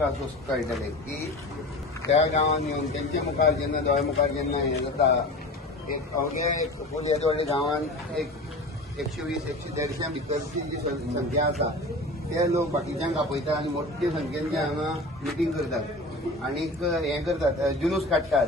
त्रास स्वस्त की त्या गांवांत येवन तेंचे मुखार जेन्ना दोळ्या मुखार जेन्ना हें जाता एक अवघे एक सपोज येदे गांवांत एक एकशे वीस एकशे देडशे भितरची जी सं- संख्या आसा ते लोक बाकीच्यांक आपयतात आनी मोठ्या संख्येन जे हांगा मिटींग करतात. आनीक हें करतात जुलूस काडटात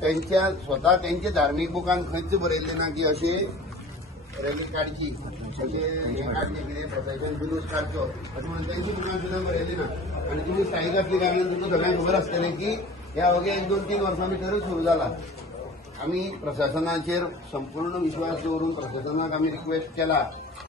त्यांच्या स्वता त्यांच्या धार्मीक बुकान खंयच बरयल्लें ना की अशें रॅली काडची अशें हें काडचें कितें प्रोसेशन जुलूस काडचो अशें म्हणून तेंच्या बुकान सुद्दां बरयल्लें ना आनी तुमी स्थायीक कारणान तुमकां सगळ्यांक खबर आसतलें की ह्या अवघ्या एक दोन तीन वर्सां भितरच सुरू जाला आमी प्रशासनाचेर संपूर्ण विश्वास दवरून प्रशासनाक आमी रिक्वेस्ट केला.